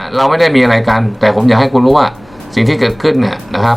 ะเราไม่ได้มีอะไรกัน แต่ผมอยากให้คุณรู้ว่าสิ่งที่เกิดขึ้นเนี่ยนะครับ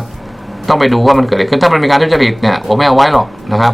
ต้องไปดูว่ามันเกิดอะไรขึ้นถ้ามันมีการทุจริตเนี่ยผมไม่เอาไว้หรอกนะครับ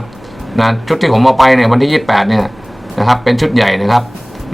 นะชุดที่ผมเอาไปเนี่ยวันที่ 28 เนี่ยนะครับ เป็นชุดใหญ่นะครับ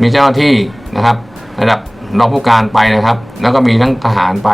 มีเจ้าหน้าที่นะครับ ระดับรองผู้การไปนะครับ แล้วก็มีทั้งทหารไป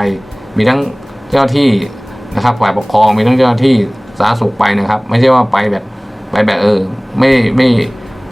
มีทั้งเจ้าหน้าที่นะครับฝ่ายปกครองมีทั้งเจ้าหน้าที่สาธารณสุขไปนะครับ ไม่ใช่ว่าไปแบบไปแบบเออ ไม่ไม่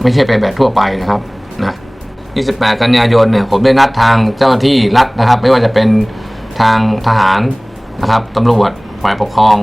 ไม่ใช่ไปแบบทั่วไปนะครับนะ 28 กันยายนเนี่ยผมได้นัดทางเจ้าหน้าที่รัฐนะครับ ไม่ว่าจะเป็นทางทหารนะครับตำรวจฝ่ายปกครอง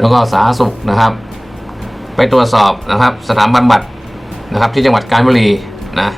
แล้วก็สาธารณสุขนะครับ ไปตรวจสอบนะครับ สถานบำบัดนะครับที่จังหวัดกาญจนบุรีนะ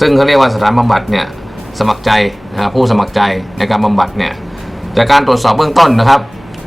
ซึ่งเขาเรียกว่าสถานบำบัดเนี่ยสมัครใจนะครับผู้สมัครใจในการบำบัดเนี่ยจากการตรวจสอบเบื้องต้นนะครับ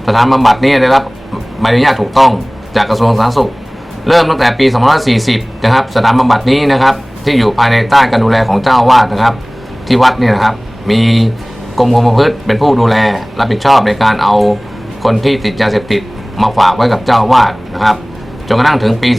สถานบำบัดนี้ได้รับใบอนุญาตถูกต้องจากกระทรวงสาธารณสุข เริ่มตั้งแต่ปี 2540 นะครับ สถานบำบัดนี้นะครับ ที่อยู่ภายในใต้การดูแลของเจ้าวาสนะครับ ที่วัดเนี่ยนะครับ มีกรมคุมประพฤติเป็นผู้ดูแลรับผิดชอบในการเอาคนที่ติดยาเสพติดมาฝากไว้กับเจ้าวาสนะครับจนกระทั่งถึงปี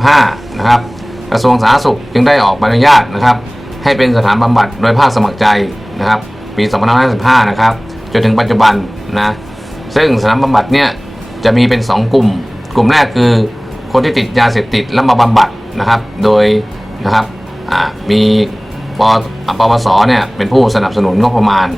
2555 นะครับ กระทรวงสาธารณสุขจึงได้ออกใบอนุญาตนะครับ ให้เป็นสถานบำบัดโดยภาคสมัครใจนะครับ ปี 2555 นะครับจนถึงปัจจุบันนะซึ่งสถานบำบัดเนี่ยจะมีเป็น 2 กลุ่ม กลุ่มแรกคือคนที่ติดยาเสพติดแล้วมาบำบัดนะครับ โดยนะครับ มีปปปสเนี่ยเป็นผู้สนับสนุนงบประมาณ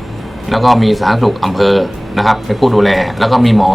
แล้วก็มีสาธารณสุขอำเภอนะครับเป็นผู้ดูแล แล้วก็มีหมอ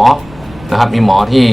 นะครับมีหมอที่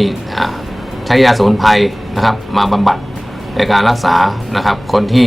ใช้ยาสมุนไพรนะครับมาบำบัดในการรักษานะครับคนที่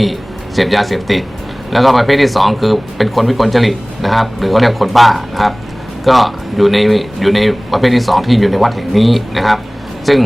เสพยาเสพติด แล้วก็ประเภทที่ 2 คือเป็นคนวิกลจริตนะครับ หรือเขาเรียกคนบ้านะครับ ก็อยู่ในอยู่ในประเภทที่ 2 ที่อยู่ในวัดแห่งนี้นะครับ ซึ่ง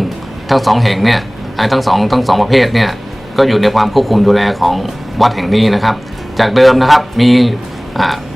ทั้งสองแห่งเนี่ยไอ้ทั้งสองทั้งสองประเภทเนี่ย ก็อยู่ในความควบคุมดูแลของวัดแห่งนี้นะครับ จากเดิมนะครับมี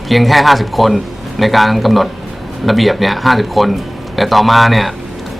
เพียงแค่ 50 คนในการกำหนดระเบียบเนี่ย50คน แต่ต่อมาเนี่ย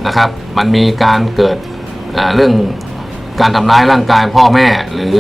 นะครับมันมีการเกิดเรื่องการทำร้ายร่างกายพ่อแม่หรือ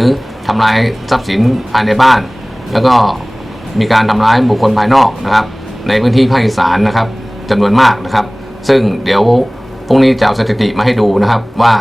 ทำลายทรัพย์สินภายในบ้าน แล้วก็มีการทำร้ายบุคคลภายนอกนะครับ ในพื้นที่ภาคอีสานนะครับจำนวนมากนะครับ ซึ่งเดี๋ยวพรุ่งนี้จะเอาสถิติมาให้ดูนะครับ ว่า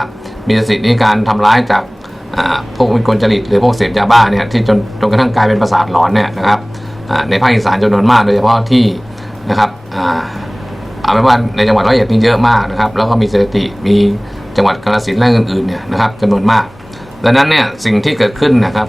มีสถิติในการทำร้ายจาก พวกวิกลจริตหรือพวกเสพยาบ้าเนี่ยที่จนจนกระทั่งกลายเป็นประสาทหลอนเนี่ยนะครับในภาคอีสานจำนวนมากโดยเฉพาะที่นะครับอาเอาเป็นว่าในจังหวัดร้อยเอ็ดนี่เยอะมากนะครับ แล้วก็มีสถิติมีจังหวัดกาฬสินธุ์และอื่นๆเนี่ยนะครับจำนวนมาก ดังนั้นเนี่ยสิ่งที่เกิดขึ้นนะครับ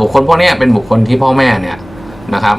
บุคคลพวกนี้เป็นบุคคลที่พ่อแม่เนี่ยนะครับ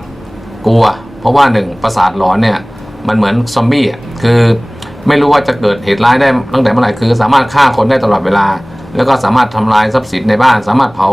กลัวเพราะว่าหนึ่งประสาทหลอนเนี่ยมันเหมือนซอมบี้คือไม่รู้ว่าจะเกิดเหตุร้ายได้ตั้งแต่เมื่อไหร่คือ สามารถฆ่าคนได้ตลอดเวลา แล้วก็สามารถทำลายทรัพย์สินในบ้าน สามารถเผา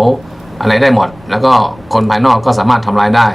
อะไรได้หมด แล้วก็คนภายนอกก็สามารถทำลายได้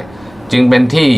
จึงเป็นที่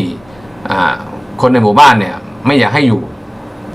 คนในหมู่บ้านเนี่ยไม่อยากให้อยู่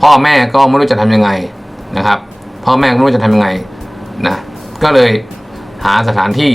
พ่อแม่ก็ไม่รู้จะทำยังไงนะครับ พ่อแม่ก็ไม่รู้จะทำยังไงนะก็เลยหาสถานที่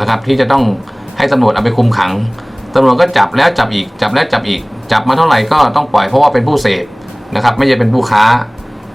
นะครับที่จะต้องให้ตำรวจเอาไปคุมขังตำรวจก็จับแล้วจับอีก จับแล้วจับอีก จับมาเท่าไหร่ก็ต้องปล่อยเพราะว่าเป็นผู้เสพนะครับ ไม่ใช่เป็นผู้ค้า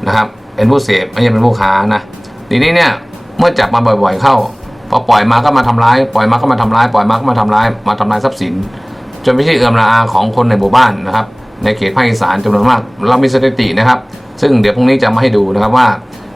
นะครับ เป็นผู้เสพไม่ใช่เป็นผู้ค้านะทีนี้เนี่ย มื่อจับมาบ่อยๆเข้าพอปล่อยมาก็มาทำร้ายปล่อยมาก็มาทำร้ายปล่อยมาก็มาทำร้ายมาทำลายทรัพย์สิน จนไม่ใช่เอื้อมระอาของคนในหมู่บ้านนะครับ ในเขตภาคอีสานจำนวนมาก เรามีสถิตินะครับ ซึ่งเดี๋ยวพรุ่งนี้จะมาให้ดูนะครับว่า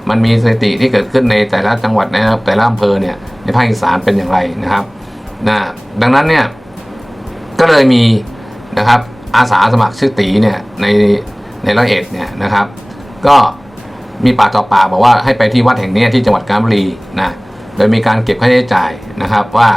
มันมีสถิติที่เกิดขึ้นในแต่ละจังหวัดนะครับ แต่ละอำเภอเนี่ยในภาคอีสานเป็นอย่างไรนะครับนะดังนั้นเนี่ยก็เลยมีนะครับอาสาสมัครชื่อตีเนี่ยในในร้อยเอ็ดเนี่ยนะครับ ก็ มีปากต่อปากบอกว่าให้ไปที่วัดแห่งนี้ที่จังหวัดกาญจนบุรีนะโดยมีการเก็บค่าใช้จ่ายนะครับว่า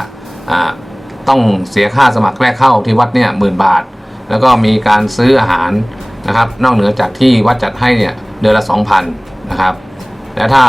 ต้องเสียค่าสมัครแรกเข้าที่วัดเนี่ยหมื่นบาท แล้วก็มีการซื้ออาหารนะครับ นอกเหนือจากที่วัดจัดให้เนี่ยเดือนละ 2,000นะครับแล้วถ้า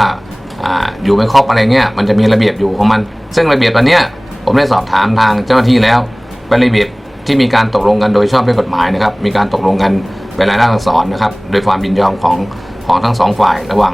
ออยู่ไม่ครบอะไรเงี้ยมันจะมีระเบียบอยู่ของมัน ซึ่งระเบียบอันเนี้ยผมได้สอบถามทางเจ้าหน้าที่แล้วเป็นระเบียบที่มีการตกลงกันโดยชอบด้วยกฎหมายนะครับ มีการตกลงกันเป็นรายลักษณ์อักษรนะครับ โดยความยินยอมของ ของทั้งสองฝ่ายระหว่าง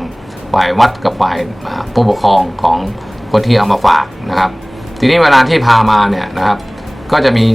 ฝ่ายวัดกับฝ่ายผู้ปกครองของคนที่เอามาฝากนะครับ ทีนี้เวลาที่พามาเนี่ยนะครับก็จะมี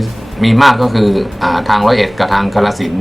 มีมากก็คืออทางร้อยเอ็ดกับทางกาลสิน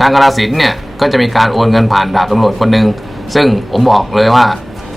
ทางกาลสินเนี่ยก็จะมีการโอนเงินผ่านดาบตำรวจคนหนึ่งซึ่งผมบอกเลยว่า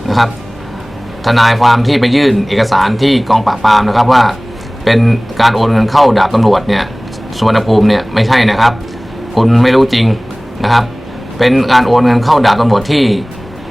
นะครับ ทนายความที่ไปยื่นเอกสารที่กองปราบปรามนะครับว่าเป็นการโอนเงินเข้าดาบตำรวจเนี่ยสุวรรณภูมิเนี่ยไม่ใช่นะครับ คุณไม่รู้จริงนะครับ เป็นการโอนเงินเข้าดาบตำรวจที่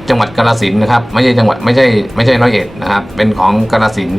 จังหวัดกาฬสินนะครับไม่ใช่จังหวัดไม่ใช่ไม่ใช่ร้อยเอ็ดนะครับเป็นของกาฬสิน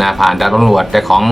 นะผ่านดาบตำรวจแต่ของ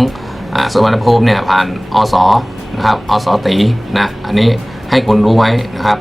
อสุวรรณภูมิเนี่ยผ่านอสนะครับอสตีนะอันนี้ให้คุณรู้ไว้นะครับ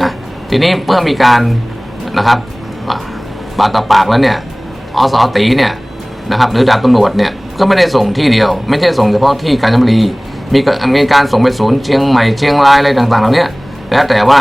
นะทีนี้เมื่อมีการนะครับปากต่อปากแล้วเนี่ยอสตีเนี่ยนะครับหรือดาบตำรวจเนี่ยก็ไม่ได้ส่งที่เดียว ไม่ใช่ส่งเฉพาะที่กาญจนบุรีมีมีการส่งไปศูนย์เชียงใหม่เชียงรายอะไรต่างๆเหล่าเนี้ยแล้วแต่ว่า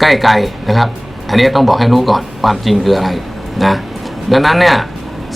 ใกล้ไกลนะครับ อันนี้ต้องบอกให้รู้ก่อนความจริงคืออะไรนะดังนั้นเนี่ย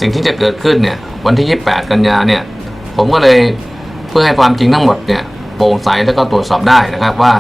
สิ่งที่จะเกิดขึ้นเนี่ยวันที่ 28 กันยาเนี่ยผมก็เลยเพื่อให้ความจริงทั้งหมดเนี่ยโปร่งใสแล้วก็ตรวจสอบได้นะครับว่า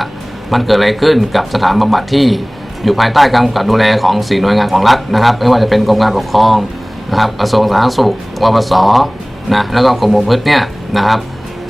มันเกิดอะไรขึ้นกับสถานบำบัดที่อยู่ภายใต้การกำกับดูแลของสี่หน่วยงานของรัฐนะครับ ไม่ว่าจะเป็นกรมการปกครองนะครับกระทรวงสาธารณสุขวปสนะแล้วก็กรมประพฤติเนี่ยนะครับ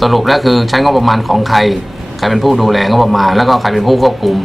สรุปแล้วคือใช้งบประมาณของใคร ใครเป็นผู้ดูแลงบประมาณ แล้วก็ใครเป็นผู้ควบคุม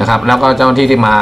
นะครับแล้วก็เจ้าหน้าที่ที่มา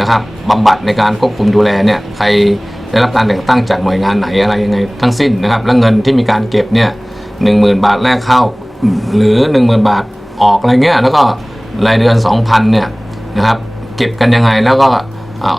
นะครับบำบัดในการควบคุมดูแลเนี่ยใครได้รับการแต่งตั้งจากหน่วยงานไหนอะไรยังไงทั้งสิ้นนะครับแล้วเงินที่มีการเก็บเนี่ยหนึ่งหมื่นบาทแรกเข้าหรือหนึ่งหมื่นบาทออกอะไรเงี้ยแล้วก็รายเดือนสองพันเนี่ยนะครับเก็บกันยังไงแล้วก็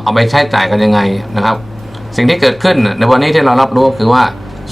เอาไปใช้จ่ายกันยังไงนะครับ สิ่งที่เกิดขึ้นในวันนี้ที่เรารับรู้ก็คือว่า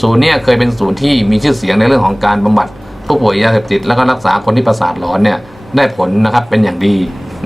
ศูนย์เนี่ยเคยเป็นศูนย์ที่มีชื่อเสียงในเรื่องของการบำบัดผู้ป่วยยาเสพติดแล้วก็รักษาคนที่ประสาทหลอนเนี่ยได้ผลนะครับเป็นอย่างดี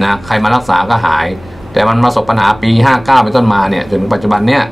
นะใครมารักษาก็หาย แต่มันประสบปัญหาปี 59 เป็นต้นมาเนี่ยจนถึงปัจจุบันเนี่ย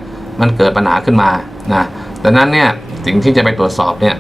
มันเกิดปัญหาขึ้นมานะดังนั้นเนี่ยสิ่งที่จะไปตรวจสอบเนี่ย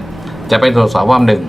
จะไปตรวจสอบว่าหนึ่ง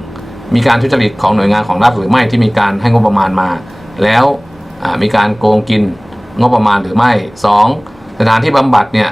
มีการทุจริตของหน่วยงานของรัฐหรือไม่ที่มีการให้งบประมาณมา แล้วมีการโกงกินงบประมาณหรือไม่สองสถานที่บำบัดเนี่ย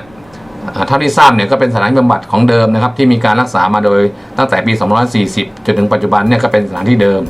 เท่าที่ทราบเนี่ยก็เป็นสถานที่บำบัดของเดิมนะครับที่มีการรักษามาโดยตั้งแต่ปี 240 จนถึงปัจจุบันเนี่ยก็เป็นสถานที่เดิม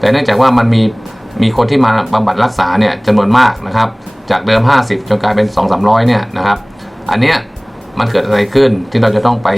แต่เนื่องจากว่ามันมี มีคนที่มาบำบัดรักษาเนี่ยจำนวนมากนะครับ จากเดิม 50 จนกลายเป็น 2 3 0 0 เนี่ยนะครับ อันเนี้ยมันเกิดอะไรขึ้นที่เราจะต้องไป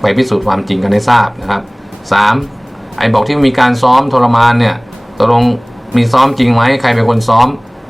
ไปพิสูจน์ความจริงกันให้ทราบนะครับ 3. ไอ้บอกที่มีการซ้อมทรมานเนี่ยตกลงมีซ้อมจริงไหมใครเป็นคนซ้อม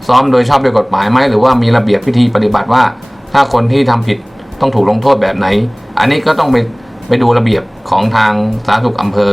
ซ้อมโดยชอบด้วยกฎหมายไหมหรือว่ามีระเบียบพิธีปฏิบัติว่า ถ้าคนที่ทำผิดต้องถูกลงโทษแบบไหน อันนี้ก็ต้องไปไปดูระเบียบของทางสาธารณสุขอำเภอ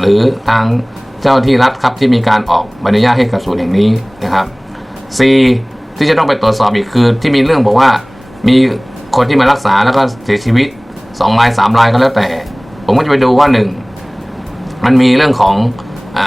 หรือทาง เจ้าที่รัฐครับที่มีการออกใบอนุญาตให้กับศูนย์แห่งนี้นะครับ C ที่จะต้องไปตรวจสอบอีกคือที่มีเรื่องบอกว่ามีคนที่มารักษาแล้วก็เสียชีวิต2ราย3รายก็แล้วแต่ ผมก็จะไปดูว่าหนึ่งมันมีเรื่องของอ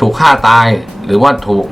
ถูกฆ่าตายหรือว่าถูก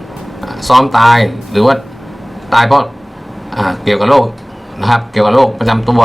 ซ้อมตายหรือว่าตายเพราะเกี่ยวกับโรคนะครับ เกี่ยวกับโรคประจำตัว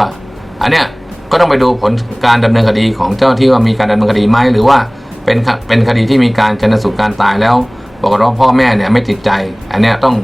อันเนี้ยก็ต้องไปดูผลการดำเนินคดีของเจ้าหน้าที่ว่ามีการดำเนินคดีไหมหรือว่า เป็นคเป็นคดีที่มีการชนสูตรการตายแล้วบอกฏว่าพ่อแม่เนี่ยไม่ติดใจ อันเนี้ยต้อง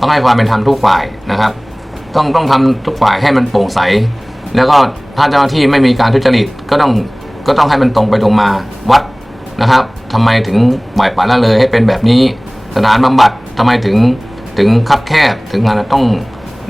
ต้องให้ความเป็นธรรมทุกฝ่ายนะครับ ต้องต้องทำทุกฝ่ายให้มันโปร่งใส แล้วก็ถ้าเจ้าหน้าที่ไม่มีการทุจริตก็ต้องก็ต้องให้มันตรงไปตรงมาวัดนะครับทำไมถึงปล่อยปละละเลยให้เป็นแบบนี้สถานบำบัดทำไมถึงถึงคับแคบถึงงานต้อง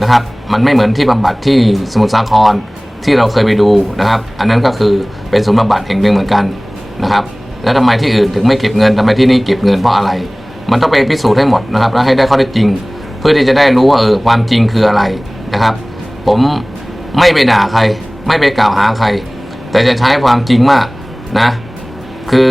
นะครับ มันไม่เหมือนที่บำบัดที่สมุทรสาครที่เราเคยไปดูนะครับ อันนั้นก็คือเป็นศูนย์บำบัดแห่งหนึ่งเหมือนกันนะครับ แล้วทำไมที่อื่นถึงไม่เก็บเงินทำไมที่นี่เก็บเงินเพราะอะไร มันต้องไปพิสูจน์ให้หมดนะครับ แล้วให้ได้ข้อเท็จจริง เพื่อที่จะได้รู้ว่าเออความจริงคืออะไรนะครับ ผมไม่ไปด่าใคร ไม่ไปกล่าวหาใคร แต่จะใช้ความจริงมากนะ คือ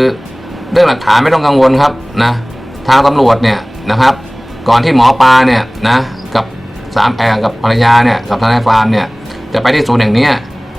เรื่องหลักฐานไม่ต้องกังวลครับนะทางตำรวจเนี่ยนะครับ ก่อนที่หมอปลาเนี่ยนะกับสามแอกับภรรยาเนี่ยกับทนายฟาร์มเนี่ยจะไปที่ศูนย์แห่งนี้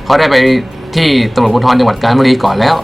เขาได้ไปที่ตำรวจภูธรจังหวัดกาญจนบุรีก่อนแล้ว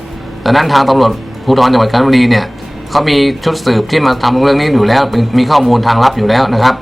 ดังนั้นทางตำรวจ ภูธรจังหวัดกาญจนบุรีเนี่ยเขามีชุดสืบที่มาทำเรื่องนี้อยู่แล้ว มีข้อมูลทางลับอยู่แล้วนะครับ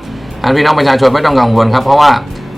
อันพี่น้องประชาชนไม่ต้องกังวลครับ เพราะว่า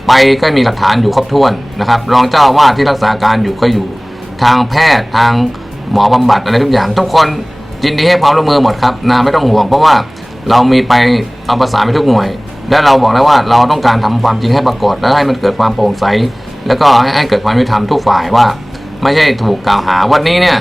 ไปก็มีหลักฐานอยู่ครบถ้วนนะครับ รองเจ้าวาสที่รักษาการอยู่ก็อยู่ ทางแพทย์ทางหมอบำบัดอะไรทุกอย่าง ทุกคนยินดีให้ความร่วมมือหมดครับนะไม่ต้องห่วง เพราะว่าเรามีไปเอาประสานไปทุกหน่วย และเราบอกแล้วว่าเราต้องการทำความจริงให้ปรากฏ และให้มันเกิดความโปร่งใส แล้วก็ให้ให้เกิดความยุติธรรมทุกฝ่ายว่า ไม่ใช่ถูกกล่าวหาวันนี้เนี่ย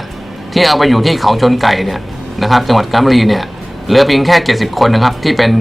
ที่เอาไปอยู่ที่เขาชนไก่เนี่ยนะครับจังหวัดกาญจนบุรีเนี่ยเหลือเพียงแค่ 70 คนนะครับ ที่เป็น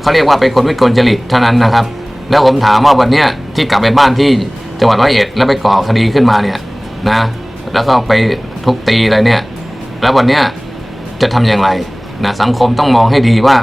เขาเรียกว่าเป็นคนวิกลจริตเท่านั้นนะครับ แล้วผมถามว่าวันเนี้ยที่กลับไปบ้านที่จังหวัดร้อยเอ็ดแล้วไปก่อคดีขึ้นมาเนี่ยนะแล้วก็ไปทุบตีอะไรเนี่ยแล้ววันเนี้ยจะทำอย่างไรนะสังคมต้องมองให้ดีว่า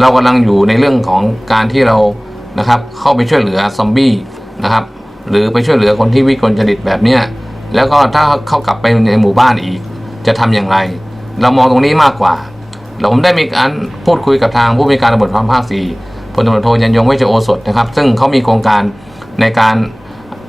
เรากำลังอยู่ในเรื่องของการที่เรานะครับเข้าไปช่วยเหลือซอมบี้นะครับหรือไปช่วยเหลือคนที่วิกลจริตแบบเนี้ยแล้วก็ถ้าเข้ากลับไปในหมู่บ้านอีก จะทำอย่างไร เรามองตรงนี้มากกว่าเราผมได้มีการพูดคุยกับทางผู้มีการตำรวจภาคสี่พลตำรวจโทยันยงเวชโอสถนะครับ ซึ่งเขามีโครงการในการ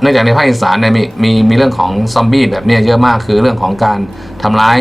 เนื่องจากในภาคอีสานเนี่ยมีมีมีเรื่องของซอมบี้แบบนี้เยอะมากคือเรื่องของการทำร้าย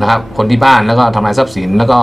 นะครับ คนที่บ้านแล้วก็ทำลายทรัพย์สิน แล้วก็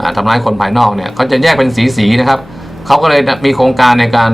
อ่าทำร้ายคนภายนอกเนี่ยเขาจะแยกเป็นสีสีนะครับเขาก็เลยมีโครงการในการ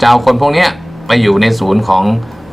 จะเอาคนพวกนี้ไปอยู่ในศูนย์ของ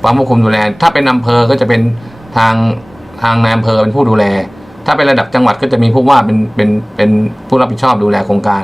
ความควบคุมดูแล ถ้าเป็นอำเภอก็จะเป็นทาง ทางนายอำเภอเป็นผู้ดูแล ถ้าเป็นระดับจังหวัดก็จะมีผู้ว่าเป็นเป็นเป็นผู้รับผิดชอบดูแลโครงการ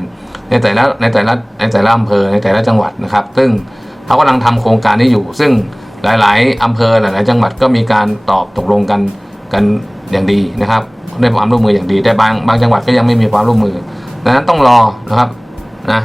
ในแต่ละในแต่ละในแต่ละอำเภอในแต่ละจังหวัดนะครับ ซึ่งเขากำลังทำโครงการนี้อยู่ ซึ่งหลาย ๆอำเภอหลาย ๆ จังหวัดก็มีการตอบตกลงกันกันอย่างดีนะครับได้ความร่วมมืออย่างดี แต่บางบางจังหวัดก็ยังไม่มีความร่วมมือดังนั้นต้องรอนะครับนะ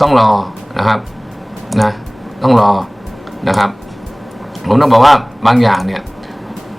ต้องรอนะครับนะต้องรอนะครับ ผมต้องบอกว่าบางอย่างเนี่ย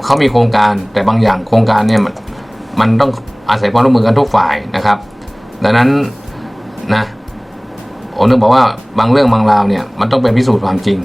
เขามีโครงการแต่บางอย่างโครงการเนี่ยมันมันต้องอาศัยความร่วมมือกันทุกฝ่ายนะครับ ดังนั้นนะผมนึกบอกว่าบางเรื่องบางราวเนี่ยมันต้องเป็นพิสูจน์ความจริง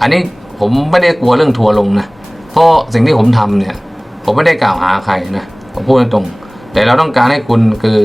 อันนี้ผมไม่ได้กลัวเรื่องทัวร์ลงนะเพราะสิ่งที่ผมทำเนี่ย ผมไม่ได้กล่าวหาใครนะผมพูดตรง แต่เราต้องการให้คุณคือ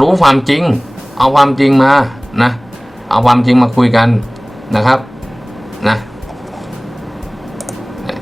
รู้ความจริง เอาความจริงมานะ เอาความจริงมาคุยกันนะครับนะ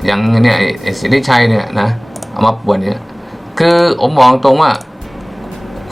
อย่างเนี่ยไอ้สิทธิชัยเนี่ยนะเอามาปวดเนี่ยคือผมบอกตรงว่า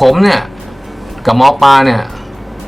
ผมเนี่ย กับหมอปลาเนี่ย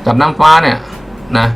กับน้ำฟ้าเนี่ยนะ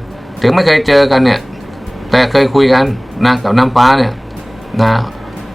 ถึงไม่เคยเจอกันเนี่ย แต่เคยคุยกันนะกับน้ำฟ้าเนี่ยนะ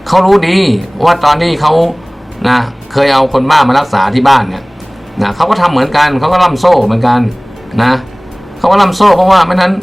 เขารู้ดีว่าตอนที่เขานะเคยเอาคนบ้ามารักษาที่บ้านเนี่ยนะเขาก็ทำเหมือนกันเขาก็ล่ำโซ่เหมือนกันนะเขาก็ล่ำโซ่เพราะว่าไม่นั้น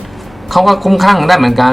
เขาก็คุ้มข้างได้เหมือนกัน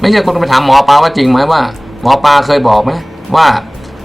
ไม่ใช่คุณไปถามหมอปลาว่าจริงไหมว่า หมอปลาเคยบอกไหมว่า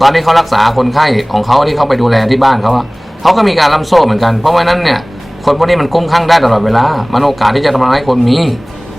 ตอนที่เขารักษาคนไข้ของเขาที่เขาไปดูแลที่บ้านเขาอะเขาก็มีการล่ำโซ่เหมือนกัน เพราะว่านั้นเนี่ยคนพวกนี้มันคุ้มข้างได้ตลอดเวลา มันโอกาสที่จะทำร้ายคนมี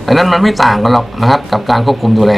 ดังนั้นมันไม่ต่างกันหรอกนะครับ กับการควบคุมดูแล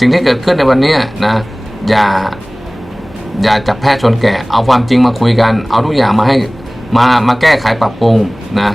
สิ่งที่เกิดขึ้นในวันนี้นะอย่าอย่าจับแพะชนแกะเอาความจริงมาคุยกัน เอาทุกอย่างมาให้มามาแก้ไขปรับปรุงนะ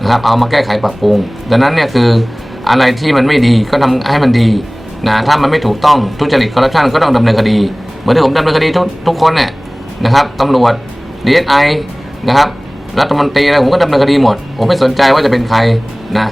นะครับ เอามาแก้ไขปรับปรุง ดังนั้นเนี่ยคือ อะไรที่มันไม่ดีก็ทำให้มันดีนะถ้ามันไม่ถูกต้องทุจริตคอร์รัปชันก็ต้องดำเนินคดี เหมือนที่ผมดำเนินคดีทุกทุกคนเนี่ยนะครับตำรวจดีเอสไอนะครับรัฐมนตรีอะไรผมก็ดำเนินคดีหมด ผมไม่สนใจว่าจะเป็นใครนะ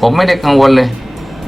ผมไม่ได้กังวลเลย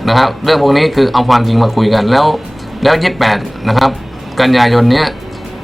นะครับ เรื่องพวกนี้คือเอาความจริงมาคุยกันแล้ว แล้วยี่แปดนะครับ กันยายนเนี้ย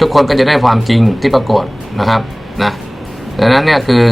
ทุกคนก็จะได้ความจริงที่ปรากฏนะครับนะดังนั้นเนี่ยคือ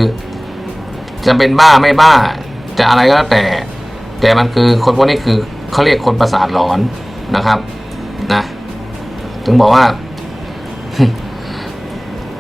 จะเป็นบ้าไม่บ้าจะอะไรก็แล้วแต่ แต่มันคือคนพวกนี้คือเขาเรียกคนประสาทหลอนนะครับนะถึงบอกว่า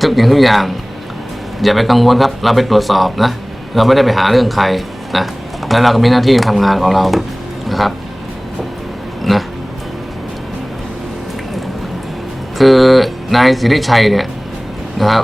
ทุกอย่างทุกอย่าง อย่าไปกังวลครับ เราไปตรวจสอบนะเราไม่ได้ไปหาเรื่องใครนะแล้วเราก็มีหน้าที่ทำงานของเรานะครับนะคือนายสิริชัยเนี่ยนะครับ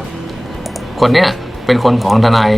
คนเนี้ยเป็นคนของทนาย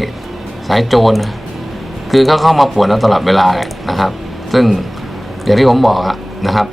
สายโจรนะ คือเขาเข้ามาปวดเราตลอดเวลาแหละนะครับ ซึ่งอย่างที่ผมบอกอะนะครับ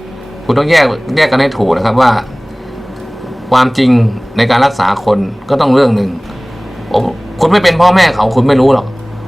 คุณต้องแยกแยกกันให้ถูกนะครับว่า ความจริงในการรักษาคนก็ต้องเรื่องหนึ่งผมคุณไม่เป็นพ่อแม่เขาคุณไม่รู้หรอก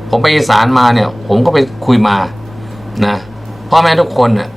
ผมไปอีสานมาเนี่ย ผมก็ไปคุยมานะพ่อแม่ทุกคนเนี่ย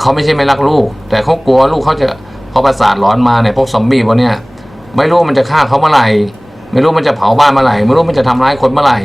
เขาไม่ใช่ไม่รักลูก แต่เขากลัวลูกเขาจะพอประสาทร้อนมาเนี่ยพวกซอมบี้พวกเนี้ยไม่รู้มันจะฆ่าเขาเมื่อไหร่ไม่รู้มันจะเผาบ้านเมื่อไหร่ไม่รู้มันจะทำร้ายคนเมื่อไหร่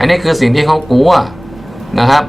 อันนี้คือสิ่งที่เขากลัวนะครับ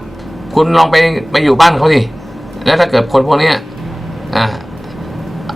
คุณลองไปไปอยู่บ้านเขาสิแล้วถ้าเกิดคนพวกนี้อ่า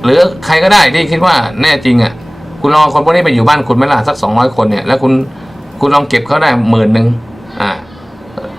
หรือใครก็ได้ที่คิดว่าแน่จริงอะ คุณลองคนพวกนี้ไปอยู่บ้านคุณไหมล่ะสักสองร้อยคนเนี่ย แล้วคุณคุณลองเก็บเขาได้หมื่นหนึ่งอ่า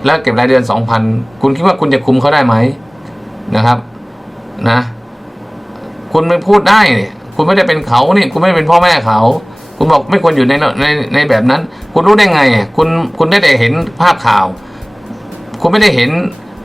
แล้วเก็บรายเดือนสองพันคุณคิดว่าคุณจะคุมเขาได้ไหมนะครับนะ คุณไม่พูดได้ คุณไม่ได้เป็นเขานี่ คุณไม่ได้เป็นพ่อแม่เขา คุณบอกไม่ควรอยู่ในในในแบบนั้น คุณรู้ได้ไง คุณคุณได้แต่เห็นภาพข่าว คุณไม่ได้เห็น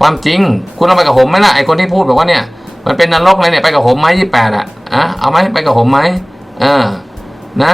ความจริง คุณเอาไปกับผมไหมล่ะไอคนที่พูดบอกว่าเนี่ย มันเป็นนรกเลยเนี่ยไปกับผมไหมยี่แปดอะอะเอาไหมไปกับผมไหมเออ นะ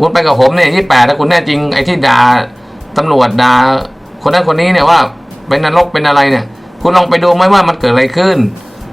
คุณไปกับผมเนี่ยยี่แปดถ้าคุณแน่จริงไอ้ที่ด่าตำรวจด่าคนนั้นคนนี้เนี่ยว่าเป็นนรกเป็นอะไรเนี่ย คุณลองไปดูไหมว่ามันเกิดอะไรขึ้น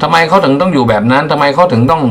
ทำไมเขาถึงต้องอยู่แบบนั้นทำไมเขาถึงต้อง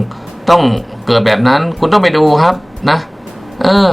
ต้องเกิดแบบนั้น คุณต้องไปดูครับนะ เออ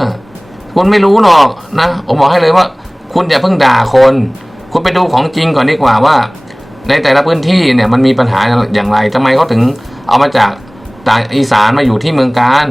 คุณไม่รู้หรอกนะผมบอกให้เลยว่า คุณอย่าเพิ่งด่าคน คุณไปดูของจริงก่อนดีกว่าว่า ในแต่ละพื้นที่เนี่ยมันมีปัญหาอย่างไรทำไมเขาถึงเอามาจากต่างอีสานมาอยู่ที่เมืองการ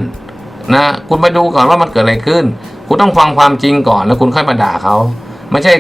นะคุณไปดูก่อนว่ามันเกิดอะไรขึ้น คุณต้องฟังความจริงก่อนแล้วคุณค่อยมาด่าเขาไม่ใช่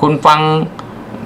คุณฟัง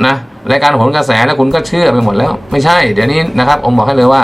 นะรายการผลกระแสแล้วคุณก็เชื่อไปหมดแล้ว ไม่ใช่ เดี๋ยวนี้นะครับผมบอกให้เลยว่า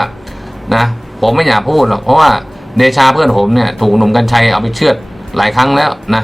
นะผมไม่อยากพูดหรอกเพราะว่า เดชาเพื่อนผมเนี่ยถูกหนุ่มกัญชัยเอาไปเชือดหลายครั้งแล้วนะ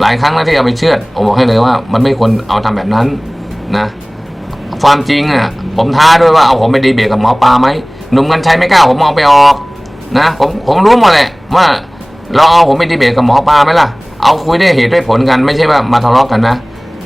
หลายครั้งนะที่เอาไปเชือดผมบอกให้เลยว่า มันไม่ควรเอาทำแบบนั้นนะความจริงอะผมท้าด้วยว่าเอาผมไปดีเบตกับหมอปลาไหมหนุ่มกัญชัยไม่กล้าผมเอาไปออกนะผมผมรู้หมดแหละว่าเราเอาผมไปดีเบตกับหมอปลาไหมล่ะ เอาคุยได้เหตุด้วยผลกันไม่ใช่ว่ามาทะเลาะกันนะ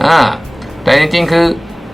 อ่าแต่จริงๆคือ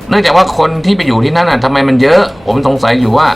เนื่องจากว่าคนที่ไปอยู่ที่นั่นอะทำไมมันเยอะ ผมสงสัยอยู่ว่า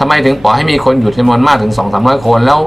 ทำไมถึงปล่อยให้มีคนอยู่จำนวนมากถึงสองสามร้อยคนแล้ว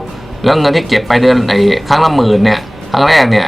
แล้วเงินที่เก็บไปเดือนไอ้ครั้งละหมื่นเนี่ยครั้งแรกเนี่ย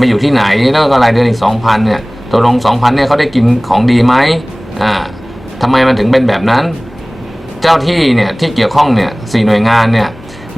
มาอยู่ที่ไหนแล้วก็รายเดือนอีกสองพันเนี่ยตกลงสองพันเนี่ยเขาได้กินของดีไหมอ่าทำไมมันถึงเป็นแบบนั้น เจ้าที่เนี่ยที่เกี่ยวข้องเนี่ยสี่หน่วยงานเนี่ย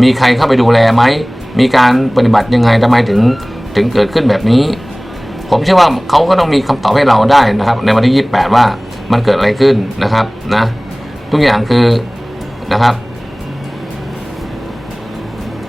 มีใครเข้าไปดูแลไหมมีการปฏิบัติยังไงทำไมถึงถึงเกิดขึ้นแบบนี้ ผมเชื่อว่าเขาก็ต้องมีคำตอบให้เราได้นะครับ ในวันที่ 28 ว่ามันเกิดอะไรขึ้นนะครับนะ ทุกอย่างคือนะครับ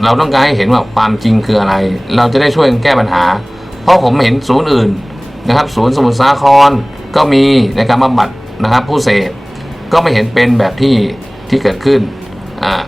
เราต้องการให้เห็นว่าความจริงคืออะไร เราจะได้ช่วยกันแก้ปัญหา เพราะผมเห็นศูนย์อื่นนะครับ ศูนย์สมุทรสาครก็มีในการบำบัดนะครับ ผู้เสพก็ไม่เห็นเป็นแบบที่ที่เกิดขึ้นอ่า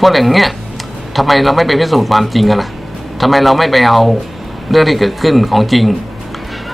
พวกอย่างเงี้ยทำไมเราไม่ไปพิสูจน์ความจริงกันล่ะทำไมเราไม่ไปเอาเรื่องที่เกิดขึ้นของจริง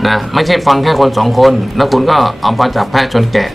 นะไม่ใช่ฟังแค่คนสองคน แล้วคุณก็เอามาจับแพะชนแกะ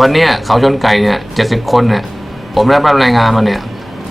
วันเนี้ยเขาชนไก่เนี่ยเจ็ดสิบคนเนี่ยผมได้รับรายงานมาเนี่ย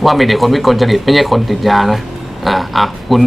ว่ามีเด็กคนวิกลจริตไม่ใช่คนติดยานะอ่าอะคุณ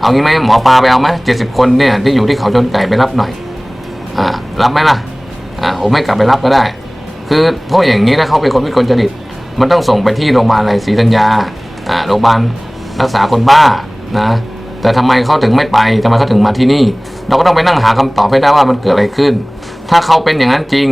เอางี้ไหมหมอปลาไปเอาไหมเจ็ดสิบคนเนี่ยที่อยู่ที่เขาชนไก่ไปรับหน่อยอ่ารับไหมล่ะอ่าผมไม่กลับไปรับก็ได้ คือพวกอย่างนี้ถ้าเขาเป็นคนวิกลจริต มันต้องส่งไปที่โรงพยาบาลอะไรศรีธัญญาอ่าโรงพยาบาลรักษาคนบ้านะแต่ทำไมเขาถึงไม่ไปทำไมเขาถึงมาที่นี่ เราก็ต้องไปนั่งหาคำตอบให้ได้ว่ามันเกิดอะไรขึ้น ถ้าเขาเป็นอย่างนั้นจริง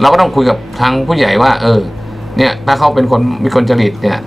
เราก็ต้องคุยกับทางผู้ใหญ่ว่า เออ เนี่ย ถ้าเขาเป็นคนมีคนจริตเนี่ย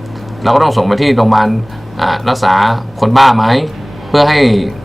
เราก็ต้องส่งไปที่โรงพยาบาลรักษาคนบ้าไหมเพื่อให้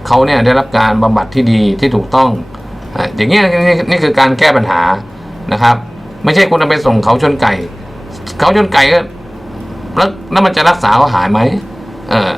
เขาเนี่ยได้รับการบำบัดที่ดีที่ถูกต้องอย่างนี้นี่คือการแก้ปัญหานะครับ ไม่ใช่คุณไปส่งเขาชนไก่ เขาชนไก่ก็แล้วแล้วมันจะรักษาเขาหายไหมเออ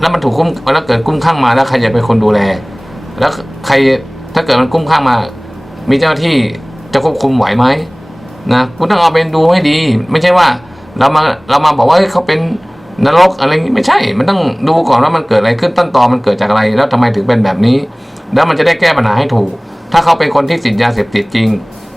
แล้วมันถูกคุ้มแล้วเกิดคุ้มข้างมาแล้วใครจะเป็นคนดูแล แล้วใครถ้าเกิดมันคุ้มข้างมา มีเจ้าหน้าที่จะควบคุมไหวไหมนะคุณต้องเอาเป็นดูให้ดี ไม่ใช่ว่า เรามาเรามาบอกว่าเขาเป็นนรกอะไรอย่ไม่ใช่ มันต้องดูก่อนว่ามันเกิดอะไรขึ้นต้นตอมันเกิดจากอะไร แล้วทำไมถึงเป็นแบบนี้ แล้วมันจะได้แก้ปัญหาให้ถูก ถ้าเขาเป็นคนที่ติดยาเสพติดจริง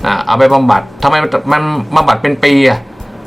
อ่าเอาไปบำบัดทำไมมันมันบำบัดเป็นปีอะ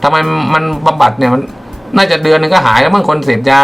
ทำไมมันบำบัดเนี่ยมันน่าจะเดือนหนึงก็หายแล้วมื่อคนเสพยา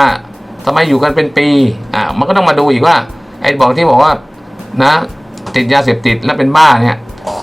ทำไมอยู่กันเป็นปีอ่ามันก็ต้องมาดูอีกว่าไอ้บอกที่บอกว่านะติดยาเสพติดแล้วเป็นบ้าเนี่ย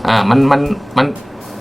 อ่ามันมันมัน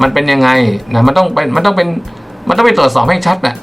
มันเป็นยังไงนะมันต้องเป็นมันต้องเป็น มันต้องไปตรวจสอบให้ชัดน่ะ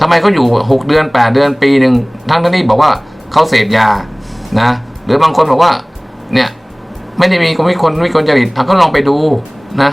ทำไมเขาอยู่หกเดือนแปดเดือนปีหนึ่งทั้งทั้งที่บอกว่าเขาเสพยานะ หรือบางคนบอกว่าเนี่ยไม่ได้มีคนวิคนวิกลจริตก็ลองไปดูนะ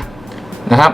นะครับ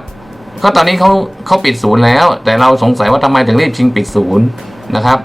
ก็ตอนนี้เขาเขาปิดศูนย์แล้ว แต่เราสงสัยว่าทำไมถึงรีบชิงปิดศูนย์นะครับ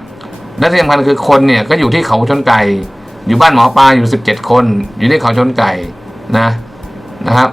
และที่สำคัญคือคนเนี่ยก็อยู่ที่เขาชนไก่ อยู่บ้านหมอปลาอยู่สิบเจ็ดคน อยู่ที่เขาชนไก่นะนะครับ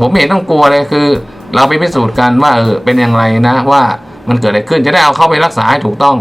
ผมเห็นต้องกลัวเลยคือ เราไปพิสูจน์กันว่าเออเป็นอย่างไรนะว่ามันเกิดอะไรขึ้นจะได้เอาเขาไปรักษาให้ถูกต้อง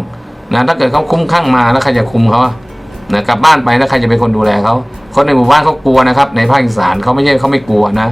นะถ้าเกิดเขาคุ้มข้างมาแล้วใครจะคุมเขานะกลับบ้านไปแล้วใครจะเป็นคนดูแลเขาคนในหมู่บ้านเขากลัวนะครับ ในภาคอีสานเขาไม่ใช่เขาไม่กลัวนะ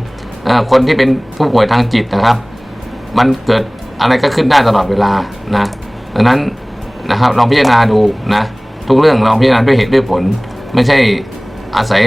อคนที่เป็นผู้ป่วยทางจิตนะครับ มันเกิดอะไรก็ขึ้นได้ตลอดเวลานะดังนั้นนะครับลองพิจารณาดูนะทุกเรื่องลองพิจารณาด้วยเหตุด้วยผล ไม่ใช่อาศัย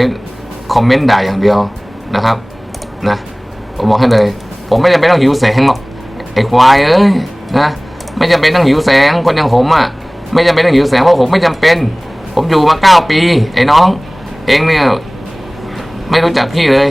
คอมเมนต์ด่าอย่างเดียวนะครับนะผมบอกให้เลย ผมไม่จำเป็นต้องหิวแสงหรอกไอ้ควายเอ้ยนะไม่จำเป็นต้องหิวแสงคนอย่างผมอะ่ะไม่จำเป็นต้องหิวแสงเพราะผมไม่จำเป็น ผมอยู่มาเก้าปี ไอ้น้อง เองเนี่ยไม่รู้จักพี่เลย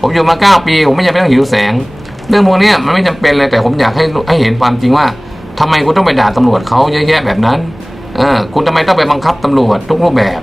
ผมอยู่มาเก้าปี ผมไม่จำเป็นต้องหิวแสง เรื่องพวกนี้มันไม่จำเป็นเลยแต่ผมอยากให้ให้เห็นความจริงว่าทำไมคุณต้องไปด่าตำรวจเขาเยอะแยะแบบนั้นเออคุณทำไมต้องไปบังคับตำรวจทุกรูปแบบ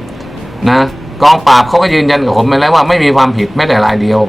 นะกองปราบเขาก็ยืนยันกับผมไปแล้วว่าไม่มีความผิดแม้แต่รายเดียว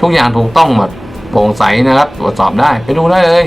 ทุกอย่างถูกต้องหมด โปร่งใสนะครับ ตรวจสอบได้ไปดูได้เลย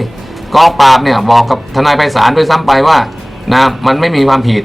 กองปราบเนี่ยบอกกับทนายไพศาลด้วยซ้ำไปว่านะมันไม่มีความผิด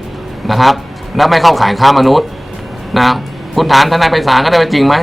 นะครับ และไม่เข้าข่ายค้ามนุษย์นะคุณถามทนายไพศาลก็ได้ว่าจริงไหม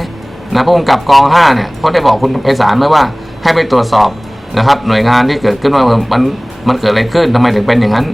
นะผู้กำกับกองห้าเนี่ยเขาได้บอกคุณไพศาลไหมว่าให้ไปตรวจสอบนะครับ หน่วยงานที่เกิดขึ้นว่ามันมันเกิดอะไรขึ้นทำไมถึงเป็นอย่างนั้น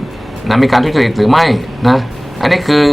นะมีการทุจริตหรือไม่นะอันนี้คือ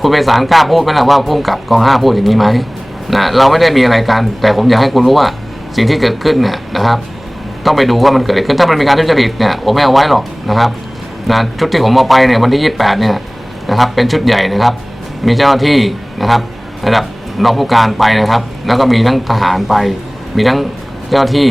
คุณไพศาลกล้าพูดไหมล่ะว่าผู้กำกับกองห้าพูดอย่างนี้ไหมนะเราไม่ได้มีอะไรกัน แต่ผมอยากให้คุณรู้ว่า สิ่งที่เกิดขึ้นเนี่ยนะครับ ต้องไปดูว่ามันเกิดอะไรขึ้นถ้ามันมีการทุจริตเนี่ยผมไม่เอาไว้หรอกนะครับนะชุดที่ผมเอาไปเนี่ยวันที่ 28 เนี่ยนะครับ เป็นชุดใหญ่นะครับ มีเจ้าหน้าที่นะครับ ระดับรองผู้การไปนะครับ แล้วก็มีทั้งทหารไป มีทั้งเจ้าหน้าที่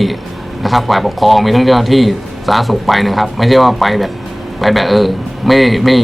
นะครับฝ่ายปกครองมีทั้งเจ้าหน้าที่สาธารณสุขไปนะครับ ไม่ใช่ว่าไปแบบไปแบบเออไม่ไม่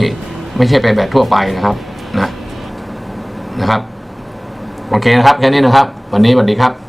ไม่ใช่ไปแบบทั่วไปนะครับนะนะครับ โอเคนะครับแค่นี้นะครับ วันนี้สวัสดีครับ